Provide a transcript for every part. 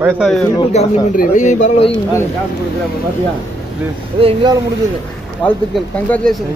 पैसा ये लोग காம்ப்ளிமெண்ட்ரி வை வை பரவாயில்ல வை உண்டு. காசு கொடுக்குறேன் பாத்தியா प्लीज இது எங்களால முடிஞ்சது வாழ்த்துக்கள் கங்க்ராச்சுலேஷன்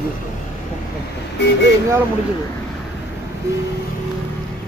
இது எங்களால முடிஞ்சது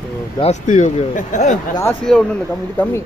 तो जास्ती हो गया ஜாஸ்தியே ஒன்றும் இல்லை கம்மி இது கம்மி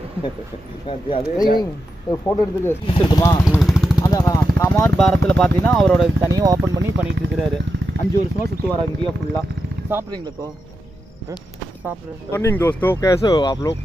பாத்தியா, அதே வை வைங்க ஒரு ஃபோட்டோ எடுத்துட்டு இருக்குமா அந்த ஹ- ஹமார் பாரத்தில் பார்த்தீங்கன்னா அவரோட தனியாக ஓப்பன் பண்ணி பண்ணிட்டு இருக்கிறாரு அஞ்சு வருஷமா சுற்று வர இந்தியா ஃபுல்லாக சாப்பிட்றீங்களா இப்போ சாப்பிட்றேன் मॉर्निंग दोस्तों कैसे हो आप लोग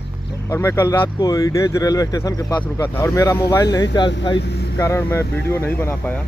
और मैं कल रात को इडेज रेलवे स्टेशन के पास रुका था और मेरा मोबाइल नहीं चार्ज था, इस कारण मैं वीडियो नहीं बना पाया।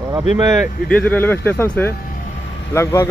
और अभी मैं इडेज रेलवे स्टेशन से लगभग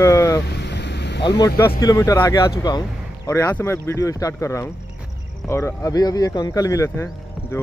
ऑलमोस्ट 10 किलोमीटर आगे आ चुका हूँ और यहाँ से मैं वीडियो स्टार्ट कर रहा हूँ। और अभी अभी एक अंकल मिले थे जो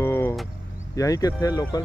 यहीं के थे लोकल।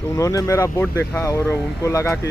तो उन्होंने मेरा बोर्ड देखा और उनको लगा कि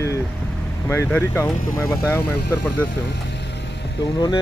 मैं इधर ही का हूँ तो मैं बताया, मैं उत्तर प्रदेश से हूँ। तो उन्होंने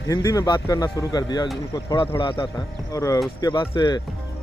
हिंदी में बात करना शुरू कर दिया, उनको थोड़ा थोड़ा आता था। और उसके बाद से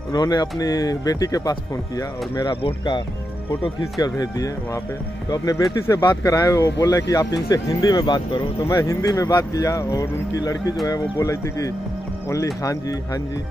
उन्होंने अपनी बेटी के पास फ़ोन किया और मेरा बोट का फ़ोटो खींच कर भेज दिए वहाँ पे। तो अपने बेटी से बात कराए, वो बोल रहे कि आप इनसे हिंदी में बात करो। तो मैं हिंदी में बात किया और उनकी लड़की जो है, वो बोल रही थी कि ओनली हाँ जी हाँ जी।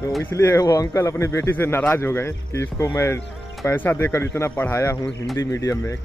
तो इसलिए वो अंकल अपनी बेटी से नाराज़ हो गए कि इसको मैं पैसा देकर इतना पढ़ाया हूँ हिंदी मीडियम में।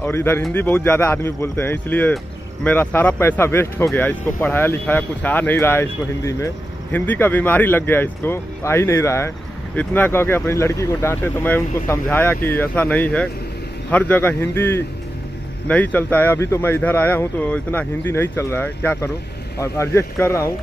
और इधर हिंदी बहुत ज़्यादा आदमी बोलते हैं, इसलिए मेरा सारा पैसा वेस्ट हो गया, इसको पढ़ाया लिखाया कुछ आ नहीं रहा है इसको हिंदी में। हिंदी का बीमारी लग गया इसको, आ ही नहीं रहा है। इतना कह के अपनी लड़की को डांटे तो मैं उनको समझाया कि ऐसा नहीं है। हर जगह हिंदी नहीं चलता है। अभी तो मैं इधर आया हूँ तो इतना हिंदी नहीं चल रहा है। क्या करूँ? और एडजस्ट कर रहा हूँ।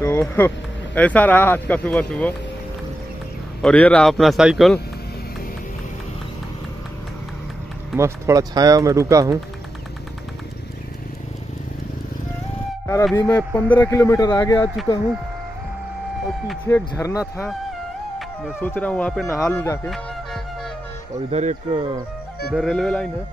तो ऐसा रहा आज का सुबह सुबह। और ये रहा अपना साइकिल मस्त थोड़ा छाया में रुका हूँ। यार, अभी मैं पंद्रह किलोमीटर आगे आ चुका हूँ। और पीछे एक झरना था। मैं सोच रहा हूँ वहाँ पे नहा लूँ जाके। और इधर एक, इधर रेलवे लाइन है।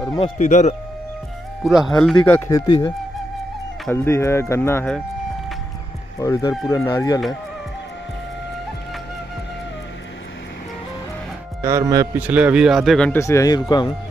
और मस्त इधर पूरा हल्दी का खेती है। हल्दी है, गन्ना है। और इधर पूरा नारियल है। यार, मैं पिछले अभी आधे घंटे से यहीं रुका हूँ।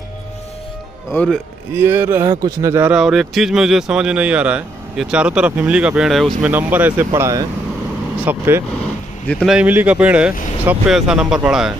और ये रहा कुछ नज़ारा और एक चीज़ मुझे समझ में नहीं आ रहा है ये चारों तरफ इमली का पेड़ है उसमें नंबर ऐसे पड़ा है सब पे जितना इमली का पेड़ है सब पे ऐसा नंबर पड़ा है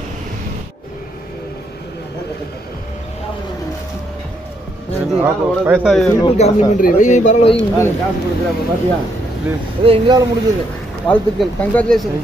पैसा ये लोग காம்ப்ளிமெண்ட்ரி வை வை பரவாயில்ல வை உண்டு. காசு கொடுக்குறேன் பாத்தியா प्लीज இது எங்களால முடிஞ்சது வாழ்த்துக்கள் கங்க்ராச்சுலேஷன்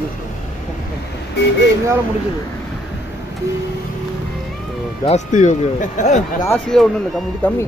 இது எங்களால முடிஞ்சது ஜாஸ்தி ஜாஸ்தியே ஒன்றும் இல்லை. கம்மி கம்மி.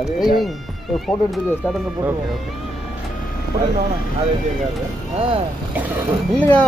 அதே ஒரு ஃபோட்டோ எடுத்துக்க. ஸ்டேட்டஸ் போட்டு இல்லைங்க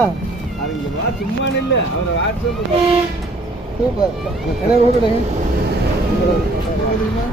சும்மா நில்லு.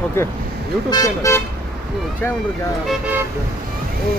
ஓகே. YouTube channel. சேனல் இருக்கா?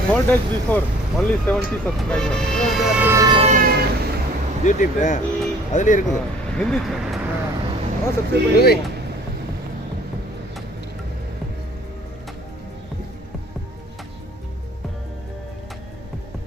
Four days before only seventy subscriber YouTube அதுலேயே இருக்குது. நின்றுச்சு चैनल ஆ சப்ஸ்கிரைப் பண்ணி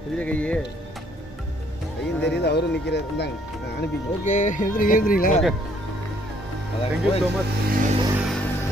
இதுல கையே கையும் தெரியுது அவரும் நிக்கிறாரு இந்தாங்க நான் அனுப்பி ஓகே எழுதுறீங்க எழுதுறீங்களா okay thank you so much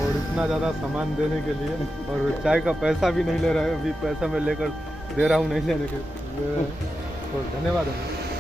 और इतना ज़्यादा सामान देने के लिए और चाय का पैसा भी नहीं ले रहे अभी पैसा मैं लेकर दे रहा हूँ नहीं लेने के तो धन्यवाद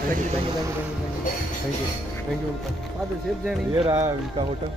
thank you thank you thank you thank you thank you thank you father safe journey ये रहा इनका होटल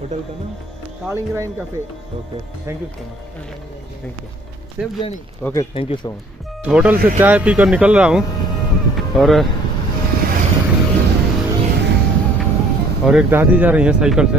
होटल का नाम कालिंग राइन cafe okay thank you so much thank you safe journey okay thank you so much hotel से चाय पीकर निकल रहा हूँ और और एक दादी जा रही है साइकिल से।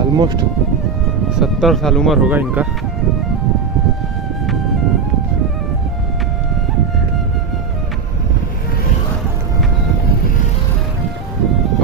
ऑलमोस्ट सत्तर साल उम्र होगा इनका।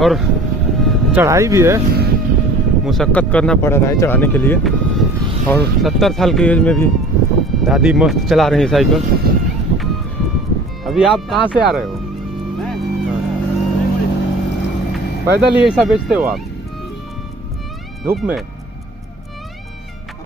और चढ़ाई भी है। मुशक्क़त करना पड़ रहा है चढ़ाने के लिए। और सत्तर साल की एज में भी दादी मस्त चला रही है साइकिल। अभी आप कहाँ से आ रहे हो? पैदल ही ऐसा बेचते हो आप? धूप में? आप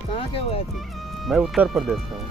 कहाँ के हो मैं उत्तर प्रदेश से हूँ।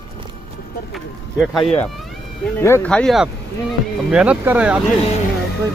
उत्तर प्रदेश। ये खाइए आप। ये खाइए आप। मेहनत कर रहे हैं आप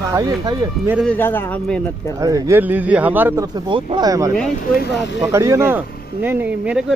खाइए खाइए। मेरे से ज़्यादा आप मेहनत कर रहे हैं। ये लीजिए हमारे तरफ़ से बहुत पड़ा है हमारे नहीं कोई बात नहीं पकड़िए ना। नहीं नहीं मेरे को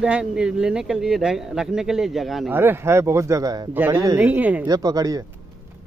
लेने के लिए रखने के लिए जगह नहीं। अरे है बहुत जगह है। जगह नहीं। है। ये पकड़िए।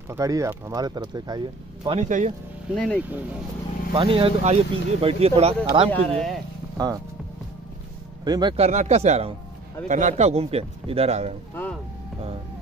पकड़िए आप हमारे तरफ़ से खाइए। पानी चाहिए? नहीं नहीं कोई बात पानी है तो आइए पीजिए बैठिए थोड़ा आराम से आ रहे कीजिए हाँ। अभी मैं कर्नाटका से आ रहा हूँ। कर्नाटका घूम के इधर आ रहा हूँ। हाँ। हाँ।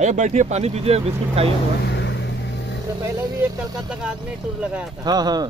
आइए बैठिए पानी पीजिए बिस्कुट खाइए थोड़ा पहले भी एक कलकत्ता का आदमी टूर लगाया था। हाँ हाँ।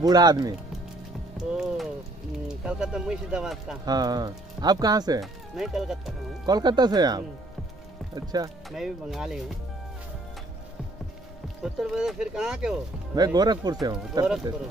बूढ़ा आदमी। तो हम्म, कलकत्ता मुर्शिदाबाद का। हाँ हाँ। आप कहाँ से मैं कलकत्ता का हूँ। कोलकाता से आप? हम्म, अच्छा। मैं भी बंगाली हूँ। उत्तर प्रदेश फिर कहाँ के हो? मैं गोरखपुर से हूँ गोरखपुर।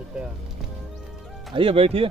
अच्छा। आइए बैठिए।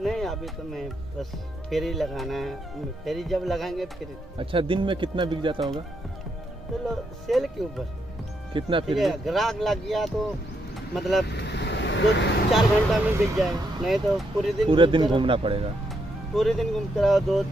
नहीं अभी तो मैं बस फेरी लगाना है फेरी जब लगाएँगे फिर अच्छा दिन में कितना बिक जाता होगा? चलो सेल के ऊपर। कितना फिर ग्राहक लग गया तो मतलब दो चार घंटा में बिक जाएगा नहीं तो पूरे दिन पूरे दिन घूमना पड़ेगा। पूरे दिन घूमते रहो दो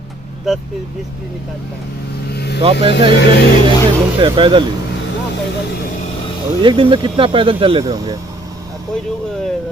दस पीस बीस पीस निकालता है। तो आप ऐसा ही ऐसे घूमते हैं पैदल ही? हाँ पैदल ही और एक दिन में कितना पैदल चल लेते होंगे? कोई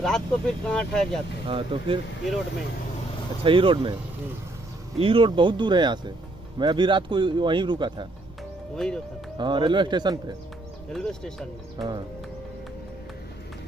रात को फिर कहाँ ठहर जाते हैं? हाँ तो फिर ये रोड में। ई रोड में। हम्म, ई रोड बहुत दूर है यहाँ से। मैं अभी रात को वहीं रुका था। वही था? हाँ रेलवे स्टेशन पे। रेलवे स्टेशन हाँ।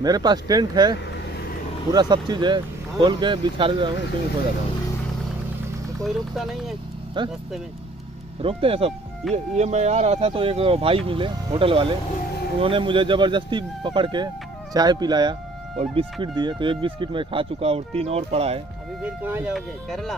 मेरे पास टेंट है पूरा सब चीज़ है। खोल के बिछा रहा हूँ उसी में सो जाता हूँ। तो कोई रुकता नहीं है हाँ? रास्ते में? रोकते हैं सब। ये ये मैं आ रहा था तो एक भाई मिले होटल वाले। उन्होंने मुझे ज़बरदस्ती पकड़ के चाय पिलाया। और बिस्किट दिए तो एक बिस्किट मैं खा चुका और तीन और पड़ा है। अभी फिर कहाँ जाओगे? केरला?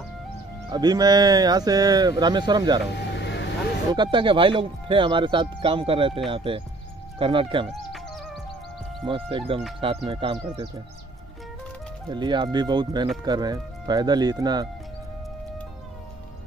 अभी मैं यहाँ से रामेश्वरम जा रहा हूँ। कोलकाता के भाई लोग थे हमारे साथ काम कर रहे थे यहाँ पे कर्नाटका में। मस्त एकदम साथ में काम करते थे। चलिए आप भी बहुत मेहनत कर रहे हैं पैदल ही इतना।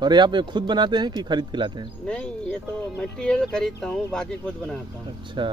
और ये आप ये खुद बनाते हैं कि खरीद के लाते हैं? नहीं ये तो मटेरियल खरीदता हूँ बाकी खुद बनाता हूँ। अच्छा।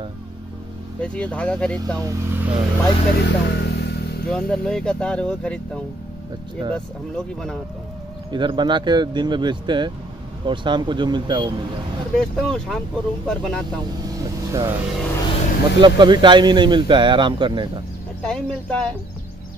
जैसे ये धागा खरीदता हूँ हाँ, पाइप खरीदता हूँ जो अंदर लोहे का तार है वो खरीदता हूँ। अच्छा। ये बस हम लोग ही बनाता हूँ। इधर बना के दिन में बेचते हैं और शाम को जो मिलता है वो मिल जाता और बेचता हूँ शाम को रूम पर बनाता हूँ। है अच्छा। मतलब कभी टाइम ही नहीं मिलता है आराम करने का। टाइम मिलता है।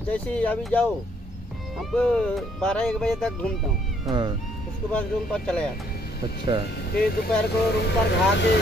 जैसे अभी जाओ हमको बारह एक बजे तक घूमता हूँ। हाँ। उसके बाद रूम पर चले जाता हूँ। अच्छा। फिर दोपहर को रूम पर खा के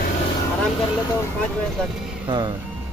आराम कर लेता हूँ पाँच बजे तक। हाँ।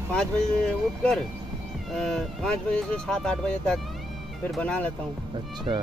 पाँच बजे उठ कर पाँच बजे से सात आठ बजे तक फिर बना लेता हूँ। अच्छा।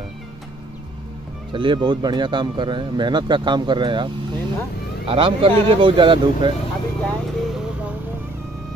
चलिए बहुत बढ़िया काम कर रहे हैं। मेहनत का काम कर रहे हैं आप। आराम कर लीजिए बहुत ज़्यादा धूप है। अभी जाएँगे गाँव में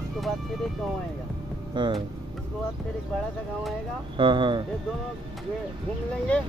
उसके बाद फिर एक गाँव आएगा। हाँ। उसके बाद फिर एक बड़ा सा गाँव आएगा। हाँ हाँ। ये दोनों ये घूम लेंगे।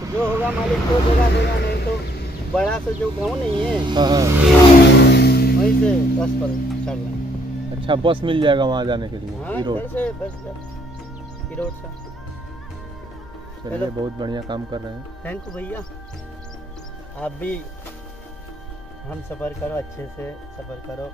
तो जो होगा मालिक को देगा देगा नहीं तो बड़ा सा जो गाँव नहीं है हाँ हाँ। वहीं से बस पर चढ़ लेंगे। अच्छा बस मिल जाएगा वहाँ जाने के लिए हाँ चलिए बहुत बढ़िया काम कर रहे हैं। थैंक यू भैया। आप भी हम सफ़र करो अच्छे से सफ़र करो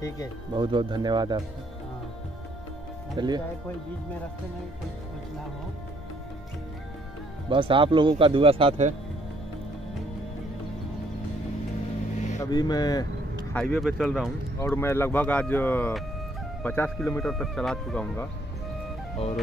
ठीक है? बहुत बहुत धन्यवाद आपका। हाँ। चलिए। कोई बीच में रास्ते में कुछ ना हो। बस आप लोगों का दुआ साथ है। अभी मैं हाईवे पे चल रहा हूँ और मैं लगभग आज पचास किलोमीटर तक चला चुका हूँ और,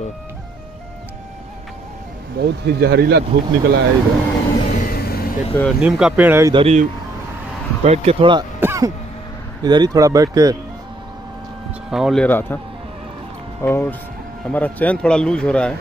बहुत ही जहरीला धूप निकला है इधर। एक, नीम का पेड़ है, इधर ही बैठ के थोड़ा, इधर ही थोड़ा बैठ के छाँव ले रहा था। और हमारा चैन थोड़ा लूज हो रहा है,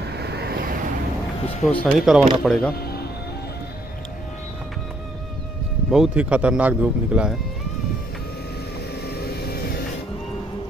इसको सही करवाना पड़ेगा। बहुत ही खतरनाक धूप निकला है।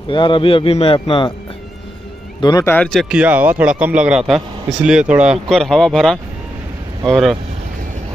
तो यार अभी अभी मैं अपना दोनों टायर चेक किया, हवा थोड़ा कम लग रहा था, इसलिए थोड़ा कर हवा भरा और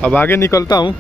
अब आगे निकलता हूँ।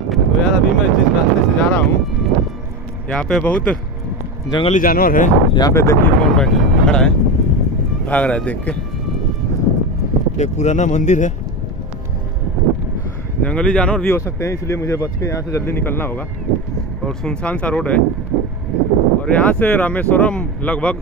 तो यार अभी मैं जिस रास्ते से जा रहा हूँ, यहाँ पे बहुत जंगली जानवर है, यहाँ पे देखिए कौन बैठा खड़ा है, भाग रहा है देख के। एक पुराना मंदिर है। जंगली जानवर भी हो सकते हैं, इसलिए मुझे बच के यहाँ से जल्दी निकलना होगा। और सुनसान सा रोड है। और यहाँ से रामेश्वरम लगभग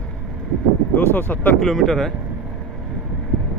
270 किलोमीटर है।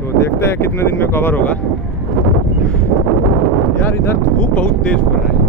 तो देखते हैं कितने दिन में कवर होगा। यार, इधर धूप बहुत तेज पड़ रहा है।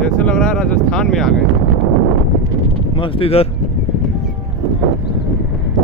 जैसे लग रहा है राजस्थान में आ गए। मस्त इधर।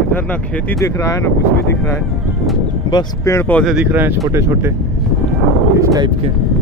इधर ना खेती दिख रहा है, ना कुछ भी दिख रहा है। बस पेड़ पौधे दिख रहे हैं छोटे छोटे इस टाइप के।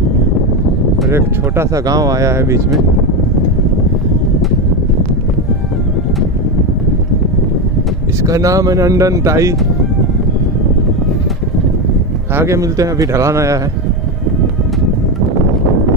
और एक छोटा सा गाँव आया है बीच में। इसका नाम है नंदन ताई। आगे मिलते हैं, अभी ढलान आया है।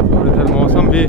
और इधर मौसम भी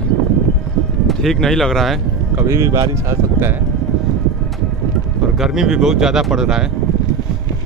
ठीक नहीं लग रहा है। कभी भी बारिश आ सकता है। और गर्मी भी बहुत ज़्यादा पड़ रहा है।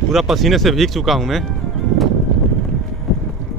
पूरा पसीने से भीग चुका हूँ मैं।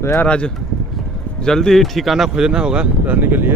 तो यार आज जल्दी ही ठिकाना खोजना होगा रहने के लिए।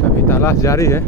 अभी तलाश जारी है।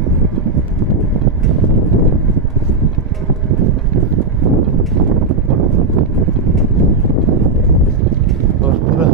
और पूरा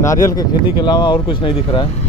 नारियल के खेती के अलावा और कुछ नहीं दिख रहा है।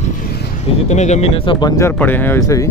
ये जितने ज़मीन है, सब बंजर पड़े हैं वैसे ही।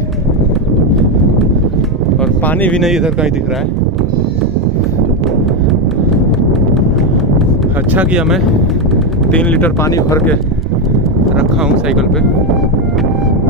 और पानी भी नहीं इधर कहीं दिख रहा है। अच्छा किया मैं। तीन लीटर पानी भर के रखा हूँ साइकिल पे।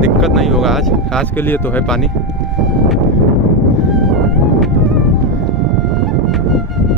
दिक्कत नहीं होगा आज। आज के लिए तो है पानी।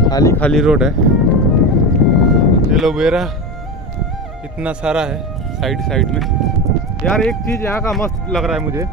खाली खाली रोड है। एलोवेरा इतना सारा है साइड साइड में। यार, एक चीज़ यहाँ का मस्त लग रहा है मुझे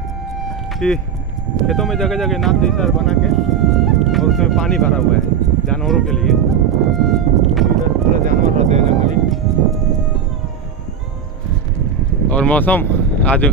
कि खेतों में जगह जगह नाद जैसा बना के और उसमें पानी भरा हुआ है, जानवरों के लिए। मौसम, आज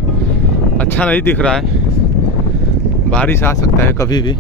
अच्छा नहीं दिख रहा है। बारिश आ सकता है कभी भी।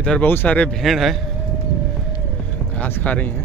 इधर बहुत सारे भेड़ हैं, घास खा रही हैं।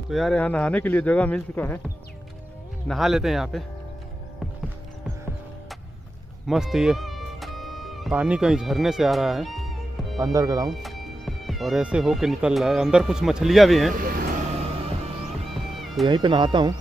तो यार यहाँ नहाने के लिए जगह मिल चुका है। नहा लेते हैं यहाँ पे। मस्त ये पानी कहीं झरने से आ रहा है, अंदर ग्राउंड और ऐसे होके निकल रहा है अंदर कुछ मछलियाँ भी हैं। तो यहीं पे नहाता हूँ।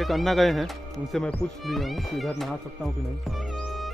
एक अन्ना गए हैं। उनसे मैं पूछ लिया हूँ कि इधर नहा सकता हूँ कि नहीं।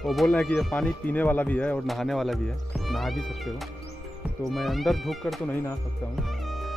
वो बोल रहे हैं कि ये पानी पीने वाला भी है और नहाने वाला भी है। नहा भी सकते हो। तो मैं अंदर ढूक कर तो नहीं नहा सकता हूँ।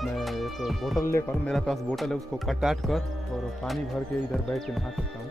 मैं एक बोतल लेकर, मेरा पास बोतल है, उसको कट काट कर और पानी भर के इधर बैठ के नहा सकता हूँ।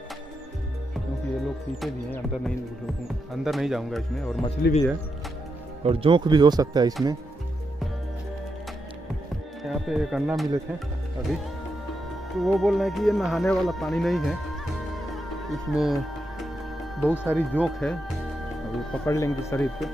ये लोग पीते भी हैं, अंदर नहीं अंदर नहीं जाऊँगा इसमें, और मछली भी है, और जोंक भी हो सकता है इसमें। यहाँ पे एक अन्ना मिले थे अभी। तो वो बोल रहे हैं कि ये नहाने वाला पानी नहीं है। इसमें बहुत सारी जोंक है अभी पकड़ लेंगे शरीर पे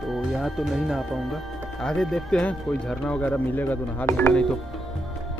तो यहाँ तो नहीं नहा पाऊँगा। आगे देखते हैं, कोई झरना वगैरह मिलेगा तो नहा लूँगा, नहीं तो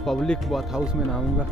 पब्लिक बाथ हाउस में नहाऊँगा।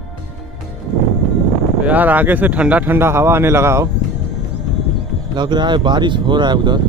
तो यार आगे से ठंडा ठंडा हवा आने लगा हो। लग रहा है बारिश हो रहा है उधर।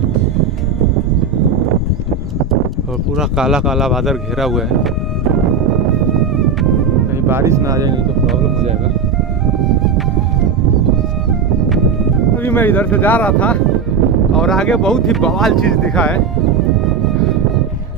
और पूरा काला काला बादल घेरा हुआ है। कहीं बारिश ना आ जाए, नहीं तो प्रॉब्लम हो जाएगा। अभी मैं इधर से जा रहा था, और आगे बहुत ही बवाल चीज़ दिखा है।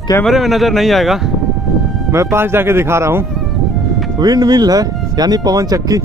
कैमरे में नज़र नहीं आएगा। मैं पास जाके दिखा रहा हूँ। विंड मिल है, यानी पवन चक्की।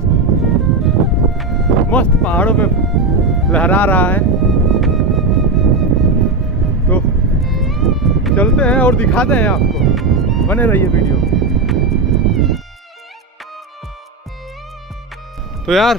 मस्त पहाड़ों पे लहरा रहा है। तो चलते हैं और दिखाते हैं आपको। बने रहिए वीडियो। तो यार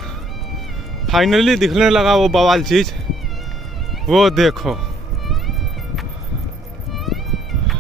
फाइनली दिखने लगा वो बवाल चीज़। वो देखो।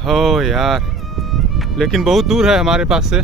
हो यार, लेकिन बहुत दूर है हमारे पास से।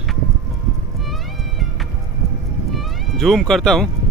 जूम करता हूँ।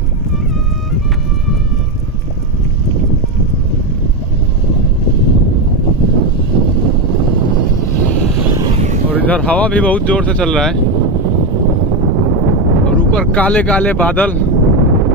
इधर हवा भी बहुत ज़ोर से चल रहा है। और ऊपर काले काले बादल,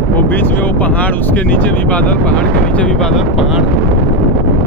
वो बीच में वो पहाड़, उसके नीचे भी बादल, पहाड़ के नीचे भी बादल, पहाड़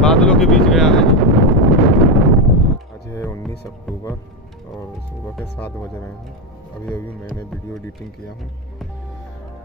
बादलों के बीच गया है। आज है उन्नीस अक्टूबर और सुबह के सात बज रहे हैं। अभी अभी मैंने वीडियो एडिटिंग किया हूँ।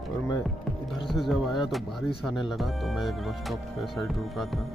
और मैं उधर से जब आया तो बारिश आने लगा तो मैं एक बस स्टॉप पे साइड रुका था।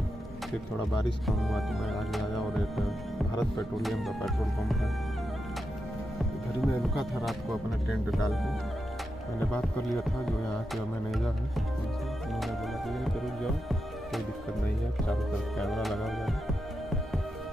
फिर थोड़ा बारिश कम हुआ तो मैं आगे आया और एक भारत पेट्रोलियम का पेट्रोल पंप है। इधर ही मैं रुका था रात को अपना टेंट डाल के। मैंने बात कर लिया था जो यहाँ के मैनेजर है। उनसे उन्होंने बोला कि यहीं पर रुक जाओ, कोई दिक्कत नहीं है, चारों तरफ़ कैमरा लगा हुआ है।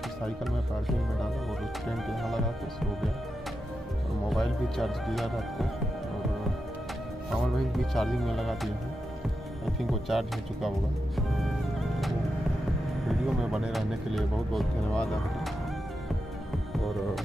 इस साइकिल में पार्किंग में डाला और टेंट यहाँ लगा के सो गया। और मोबाइल भी चार्ज किया रात को। और पावर बैंक भी चार्जिंग में लगा दिया है। आई थिंक वो चार्ज हो चुका होगा। तो वीडियो में बने रहने के लिए बहुत बहुत धन्यवाद आपका। और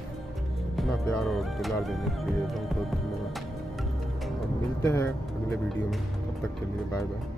इतना प्यार और दुलार देने के लिए बहुत बहुत धन्यवाद। और मिलते हैं अगले वीडियो में। तब तक के लिए बाय बाय